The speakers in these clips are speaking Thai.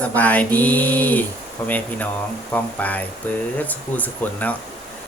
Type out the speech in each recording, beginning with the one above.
สบายดีพ่อแม่พี่น้องป้องปายเปิดสกูสกุลเนาะ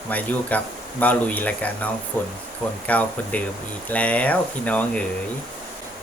มาอยู่กับบ้าวลุยและกันน้องฝนคนเก่าคนเดิมอีกแล้วพี่น้องเอ๋ย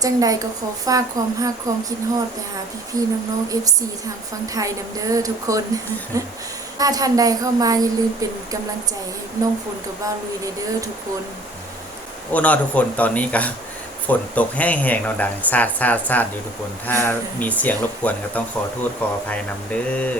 จังใดก็ขอฝากความฮักความคิดฮอดไปหาพี่ๆน้องๆ FC ทางฝั่งไทยนำเด้อทุกคน ถ้าท่านใดเข้ามาอย่าลืมเป็นกำลังใจให้น้องฝนกับบ้าวลุยเด้อทุกคน โอ้เนอทุกคนตอนนี้ก็ ฝนตกแห้งๆเนาดังซาดซาดซาดอยู่ทุกคน ถ้ามีเสียงรบกวนก็ต้องขอโทษขออภัยนำเด้อ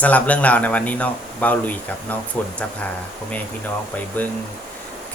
สำหรับเรื่องราวในวันนี้เนาะเบ้าลุยกับน้องฝนจะพาพ่อแม่พี่น้องไปเบิ่ง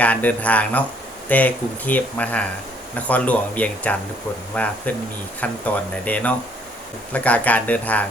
การเดินทางเนาะแต่กรุงเทพมาหานครหลวงเวียงจันทร์ทุกคนว่าเพื่อนมีขั้นตอนใดๆเนาะและกาการเดินทาง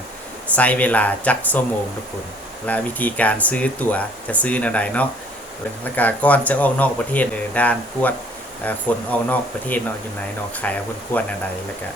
ใช้เวลาจักชั่วโมงทุกคนและวิธีการซื้อตั๋วจะซื้อแนวใดเนาะและกาก่อนจะออกนอกประเทศเออด้านกวด คนออกนอกประเทศเนาะอยู่ไหนเนาะขายคนกวดแนวใดแล้วก็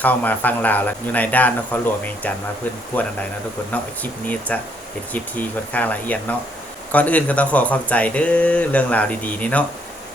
เข้ามาฟังลาวแล้วอยู่ในด้านนครหลวงเวียงจันทร์มาเพื่อนกวดแนวใดเนาะทุกคนเนาะคลิปนี้จะเป็นคลิปที่ค่อนข้างละเอียดเนาะก่อนอื่นก็ต้องขอขอบใจเด้อเรื่องราวดีๆนี่เนาะ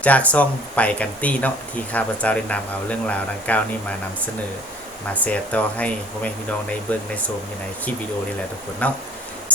จากซ่องไปกันตี้เนาะที่ข้าพเจ้าได้นำเอาเรื่องราวดังกล่าวนี้มานำเสนอ มาแชร์ต่อให้พ่อแม่พี่น้องได้เบิ่งได้ชมอยู่ในคลิปวิดีโอนี่แหละทุกคนเนาะ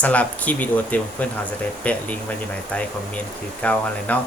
สำหรับคลิปวิดีโอเต็มเพื่อนเราจะได้แปะลิงก์ไว้อยู่ในใต้คอมเมนต์คือเก้าอะไรเนาะ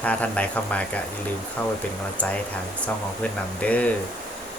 ถ้าท่านใดเข้ามาก็อย่าลืมเข้าไปเป็นกำลังใจให้ทางช่องของเพื่อนนำเด้อ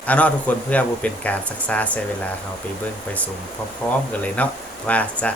เอาเนาะทุกคนเพื่อบ่เป็นการซักซ่าใช้เวลาเราไปเบิ่งไปชมพร้อมๆกันเลยเนาะว่าจะ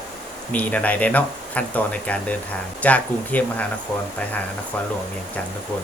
มีใดๆได้เนาะขั้นตอนในการเดินทางจากกรุงเทพมหานครไปหานครหลวงเวียงจันทร์ทุกคน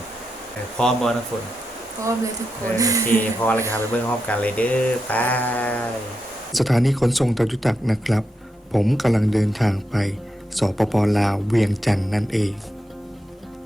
เออพร้อมบ่นะฝนพร้อมเลยทุกคเอนอโอเคพอแล้วครับไปเบิ่งพร้อมกันเลยเด้อไปสถานีขนส่งจตุจักรนะครับ ผมกำลังเดินทางไปสปปลาวเวียงจันทร์นั่นเอง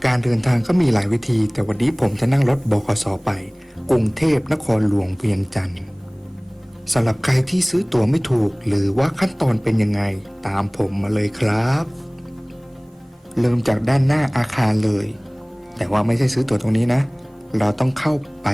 การเดินทางก็มีหลายวิธี แต่วันนี้ผมจะนั่งรถบขสไป กรุงเทพนครหลวงเวียงจันทร์สำหรับใครที่ซื้อตั๋วไม่ถูก หรือว่าขั้นตอนเป็นยังไงตามผมมาเลยครับ เริ่มจากด้านหน้าอาคารเลย แต่ว่าไม่ใช่ซื้อตั๋วตรงนี้นะ เราต้องเข้าไป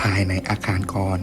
ภายในอาคารก่อน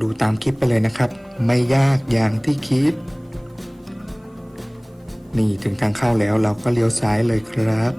ดูตามคลิปไปเลยนะครับ ไม่ยากอย่างที่คิด นี่ถึงทางเข้าแล้วเราก็เลี้ยวซ้ายเลยครับ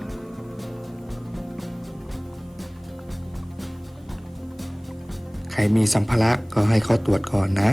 ใครมีสัมภาระก็ให้เขาตรวจก่อนนะ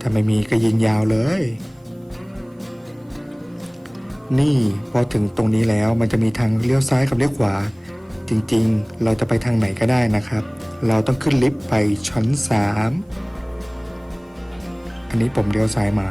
ถ้าไม่มีก็ยิงยาวเลย นี่พอถึงตรงนี้แล้วมันจะมีทางเลี้ยวซ้ายกับเลี้ยวขวา จริงๆ เราจะไปทางไหนก็ได้นะครับ เราต้องขึ้นลิฟต์ไปชั้น 3 อันนี้ผมเลี้ยวซ้ายมา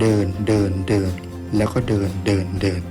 เดินเดินเดิน แล้วก็เดินเดินเดิน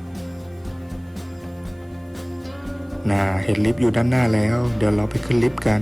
น่าเห็นลิฟต์อยู่ด้านหน้าแล้ว เดี๋ยวเราไปขึ้นลิฟต์กัน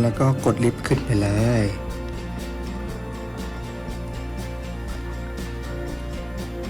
แล้วก็กดลิฟต์ขึ้นไปเลย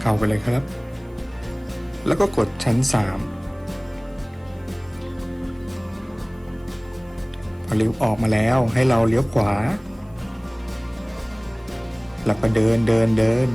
เข้าไปเลยครับ แล้วก็กดชั้น 3 พอลิฟต์ออกมาแล้วให้เราเลี้ยวขวา แล้วก็เดินเดินเดิน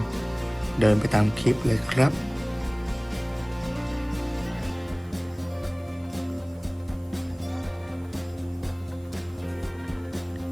เดินไปตามคลิปเลยครับ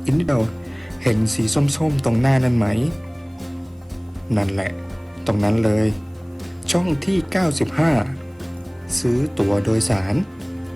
อินเดียวเห็นสีส้มๆ ตรงหน้านั่นไหม นั่นแหละ ตรงนั้นเลย ช่องที่ 95 ซื้อตั๋วโดยสาร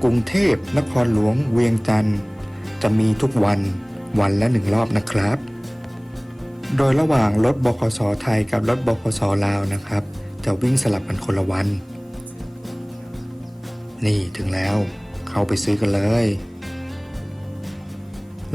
กรุงเทพนครหลวงเวียงจันทร์จะมีทุกวันวันละหนึ่งรอบนะครับ โดยระหว่างรถบขสไทยกับรถบขสลาวนะครับ จะวิ่งสลับกันคนละวัน นี่ถึงแล้ว เข้าไปซื้อกันเลย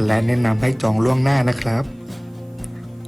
และแนะนำให้จองล่วงหน้านะครับ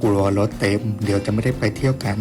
กลัวรถเต็ม เดี๋ยวจะไม่ได้ไปเที่ยวกัน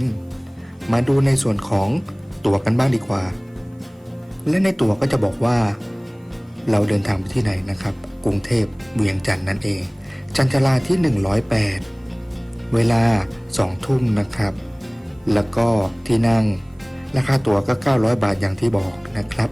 มาดูในส่วนของตั๋วกันบ้างดีกว่า และในตั๋วก็จะบอกว่า เราเดินทางไปที่ไหนนะครับ กรุงเทพเวียงจันทร์นั่นเอง จันทราที่ 108 เวลา 2 ทุ่มนะครับ แล้วก็ที่นั่งราคาตั๋วก็ 900 บาทอย่างที่บอกนะครับ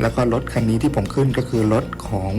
แล้วก็รถคันนี้ที่ผมขึ้นก็คือรถของ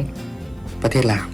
ประเทศลาว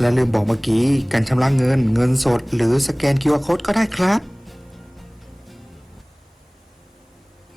และลืมบอกเมื่อกี้การชำระเงินเงินสด หรือสแกน QR Code ก็ได้ครับ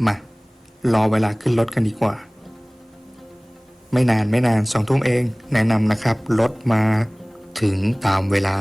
มา รอเวลาขึ้นรถกันดีกว่า ไม่นานไม่นานสองทุ่มเอง แนะนำนะครับ รถมาถึงตามเวลา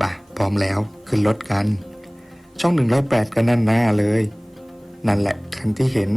ป่ะพร้อมแล้วขึ้นรถกัน ช่องหนึ่งร้อยแปดก็นั่นหน้าเลย นั่นแหละคันที่เห็น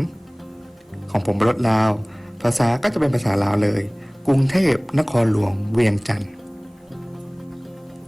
ของผมรถลาว ภาษาก็จะเป็นภาษาลาวเลย กรุงเทพนครหลวงเวียงจันทร์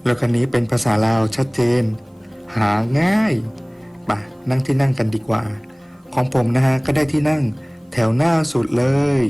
รถคันนี้เป็นภาษาลาวชัดเจน หาง่ายป่ะนั่งที่นั่งกันดีกว่า ของผมนะฮะก็ได้ที่นั่งแถวหน้าสุดเลย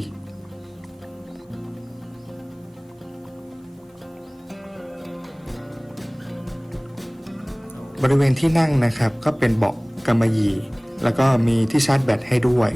บริเวณที่นั่งนะครับก็เป็นเบาะกำมะหยี่ แล้วก็มีที่ชาร์จแบตให้ด้วย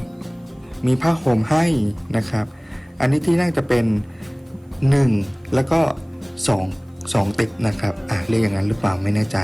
มีผ้าห่มให้นะครับ อันนี้ที่นั่งจะเป็น 1 แล้วก็2 2 ติดนะครับอะเรียกอย่างนั้นหรือเปล่าไม่แน่ใจ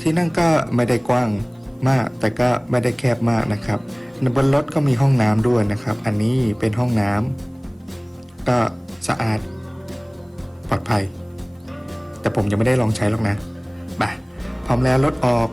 ที่นั่งก็ไม่ได้กว้างมาก แต่ก็ไม่ได้แคบมากนะครับบนรถก็มีห้องน้ำด้วยนะครับ อันนี้เป็นห้องน้ำก็สะอาดปลอดภัย แต่ผมยังไม่ได้ลองใช้หรอกนะไปพร้อมแล้วรถออก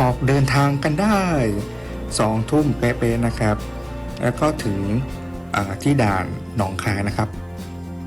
ออกเดินทางกันได้สองทุ่มเป๊ะๆนะครับ แล้วก็ถึงที่ด่านหนองคายนะครับ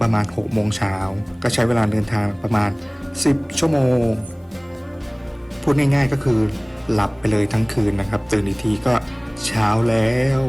ประมาณ 6 โมงเช้า ก็ใช้เวลาเดินทางประมาณ 10 ชั่วโมง พูดง่ายๆก็คือหลับไปเลยทั้งคืนนะครับ ตื่นอีกทีก็เช้าแล้ว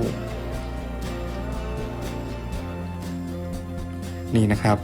นี่นะครับ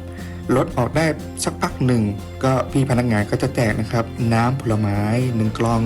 รถออกได้สักพักหนึ่ง ก็พี่พนักงานก็จะแจกนะครับ น้ำผลไม้หนึ่งกล่อง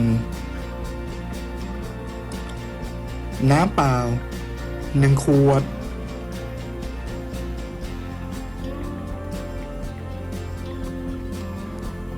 น้ำเปล่าหนึ่งขวด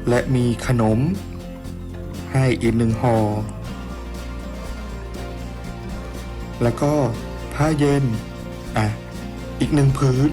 และมีขนม ให้อีกหนึ่งห่อ แล้วก็ผ้าเย็น อะ อีกหนึ่งพื้น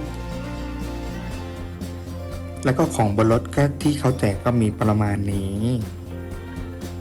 แล้วก็ของบนรถก็ที่เขาแจกก็มีประมาณนี้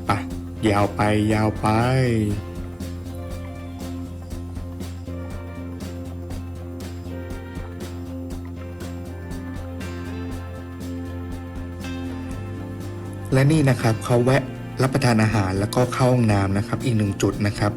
ปะยาวไปยาวไป และนี่นะครับเขาแวะรับประทานอาหารแล้วก็เข้าห้องน้ำนะครับอีกหนึ่งจุดนะครับ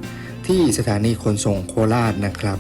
ที่สถานีขนส่งโคราชนะครับ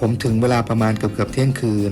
ผมถึงเวลาประมาณเกือบเกือบเที่ยงคืน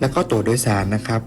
แล้วก็ตั๋วโดยสารนะครับ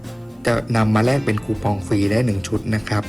จะนำมาแลกเป็นคูปองฟรีได้ 1 ชุดนะครับ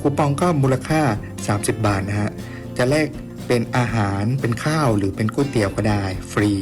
คูปองก็มูลค่า 30 บาทนะฮะจะแลกเป็นอาหารเป็นข้าวหรือเป็นก๋วยเตี๋ยวก็ได้ฟรี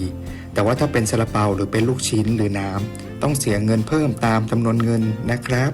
แต่ว่าถ้าเป็นซาลาเปาหรือเป็นลูกชิ้นหรือน้ำต้องเสียเงินเพิ่มตามจำนวนเงินนะครับ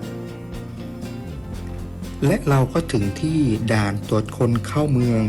และเราก็ถึงที่ด่านตรวจคนเข้าเมือง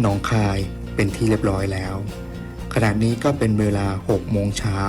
หนองคายเป็นที่เรียบร้อยแล้ว ขณะนี้ก็เป็นเวลา 6 โมงเช้า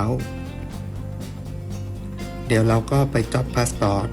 เดี๋ยวเราก็ไปจอบพาสปอร์ต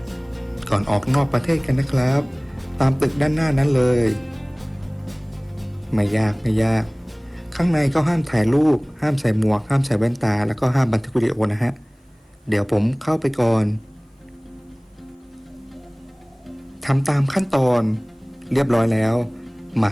ก่อนออกนอกประเทศกันนะครับ ตามตึกด้านหน้านั้นเลย ไม่ยากไม่ยาก ข้างในก็ห้ามถ่ายรูป ห้ามใส่หมวก ห้ามใส่แว่นตา แล้วก็ห้ามบันทึกวิดีโอนะฮะ เดี๋ยวผมเข้าไปก่อน ทำตามขั้นตอนเรียบร้อยแล้ว มา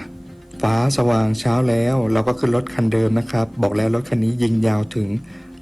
ฟ้าสว่างเช้าแล้ว เราก็ขึ้นรถคันเดิมนะครับ บอกแล้วรถคันนี้ยิงยาวถึง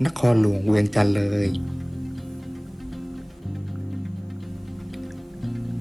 นครหลวงเวียงจันทร์เลย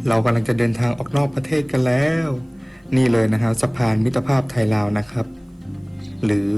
เรากำลังจะเดินทางออกนอกประเทศกันแล้ว นี่เลยนะครับสะพานมิตรภาพไทยลาวนะครับ หรือ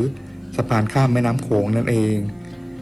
สะพานข้ามแม่น้ำโขงนั่นเอง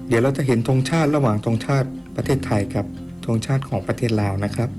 เดี๋ยวเราจะเห็นธงชาติระหว่างธงชาติประเทศไทยกับธงชาติของประเทศลาวนะครับ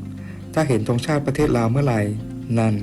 ถ้าเห็นธงชาติประเทศลาวเมื่อไหร่ นั่น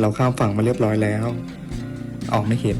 เราข้ามฝั่งมาเรียบร้อยแล้วออกไม่เห็น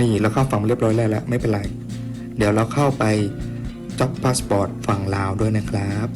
นี่เราข้ามฝั่งมาเรียบร้อยแล้วแล้วไม่เป็นไร เดี๋ยวเราเข้าไปจ็อบพาสปอร์ตฝั่งลาวด้วยนะครับ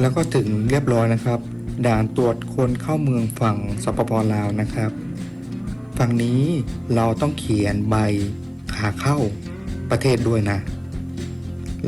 แล้วก็ถึงเรียบร้อยนะครับ ด่านตรวจคนเข้าเมืองฝั่งสปปลาวนะครับ ฝั่งนี้เราต้องเขียนใบขาเข้าประเทศด้วยนะ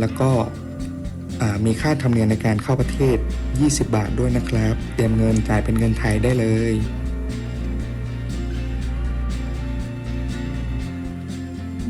แล้วก็มีค่าธรรมเนียมในการเข้าประเทศ 20 บาทด้วยนะครับ เตรียมเงินจ่ายเป็นเงินไทยได้เลย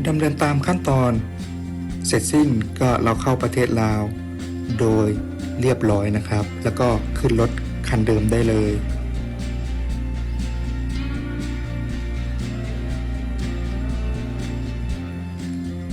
ดำเนินตามขั้นตอน เสร็จสิ้นก็เราเข้าประเทศลาว โดยเรียบร้อยนะครับ แล้วก็ขึ้นรถคันเดิมได้เลย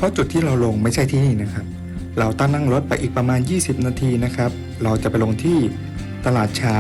เพราะจุดที่เราลงไม่ใช่ที่นี่นะครับ เราตั้งนั่งรถไปอีกประมาณ 20 นาทีนะครับ เราจะไปลงที่ตลาดเช้า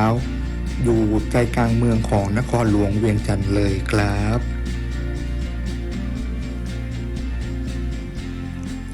อยู่ใจกลางเมืองของนครหลวงเวียงจันทร์เลยครับ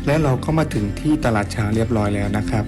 และเราก็มาถึงที่ตลาดเช้าเรียบร้อยแล้วนะครับ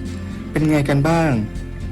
เป็นไงกันบ้าง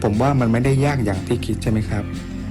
ผมว่ามันไม่ได้ยากอย่างที่คิดใช่ไหมครับ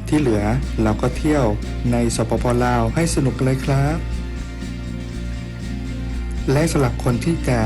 ที่เหลือเราก็เที่ยวในสปปลาวให้สนุกกันเลยครับ และสำหรับคนที่จะ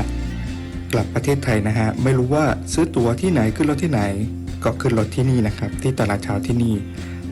กลับประเทศไทยนะฮะ ไม่รู้ว่าซื้อตั๋วที่ไหนขึ้นรถที่ไหน ก็ขึ้นรถที่นี่นะครับ ที่ตลาดเช้าที่นี่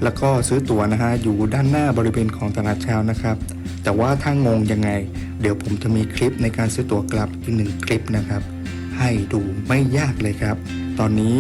แล้วก็ซื้อตั๋วนะฮะอยู่ด้านหน้าบริเวณของตลาดเช้านะครับ แต่ว่าถ้างงยังไง เดี๋ยวผมจะมีคลิปในการซื้อตั๋วกลับอีกหนึ่งคลิปนะครับ ให้ดูไม่ยากเลยครับ ตอนนี้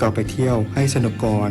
ก็ไปเที่ยวให้สนุกก่อน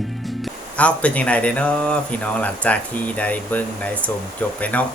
เอาเป็นยังไงเด้เนาะพี่น้องหลังจากที่ได้เบิ่งได้ชมจบไปเนาะ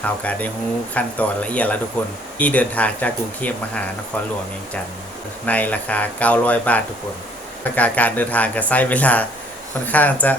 เฮาก็ได้ฮู้ขั้นตอนละเอียดแล้วทุกคน ที่เดินทางจากกรุงเทพมหานครหลวงเวียงจันทร์ในราคา 900 บาททุกคนประกาศการเดินทางก็ใช้เวลาค่อนข้างจะ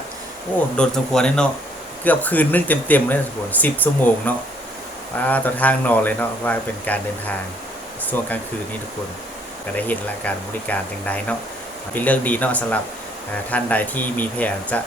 โอ้โดนสมควรเนาะเกือบคืนนึงเต็มๆเลยทุกคน10ชั่วโมงเนาะว่าต่อทางนอนเลยเนาะว่าเป็นการเดินทางช่วงกลางคืนนี้ทุกคนก็ได้เห็นละการบริการจังใดเนาะเป็นเรื่องดีเนาะสำหรับท่านใดที่มีแผนจะ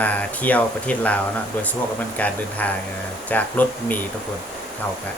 มาเที่ยวประเทศลาวเนาะโดยเฉพาะกับมันการเดินทางอ่าจากรถเมีทุกคนเอาก็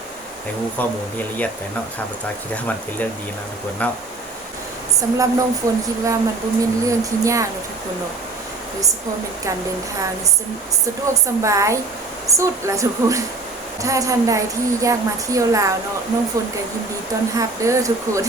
ได้รู้ข้อมูลที่ละเอียดไปเนาะข้าพเจ้าคิดว่ามันเป็นเรื่องดีเนาะทุกคนเนาะสำหรับน้องฝนคิดว่ามันบ่แม่นเรื่องที่ยากเลยทุกคนเนาะโดยเฉพาะเป็นการเดินทางนี่สะสะดวกสำบายสุดละทุกคน ถ้าท่านใดที่อยากมาเที่ยวลาวเนาะน้องฝนก็ยินดีต้อนรับเด้อทุกคน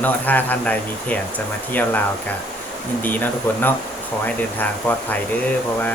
เนาะถ้าท่านใดมีแผนจะมาเที่ยวลาวก็ยินดีเนาะทุกคนเนาะข อให้เดินทางปลอดภัยเด้อเพราะว่า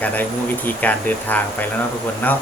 การได้รู้วิธีการเดินทางไปแล้วเนาะทุกคนเนาะ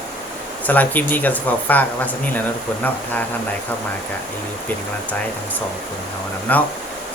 สำหรับคลิปนี้ก็สขอฝากว่าสักนิดแหล้วเนาะทุกคนเนาะถ้าท่านใดเข้ามาก็อย่าลืมเป็นกำลังใจทั้งสองคนเฮานำเนาะ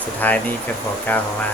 สุดท้ายนี้ก็ขอกล่าวคำว่า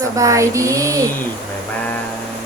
สบายดีบ๊ายบาย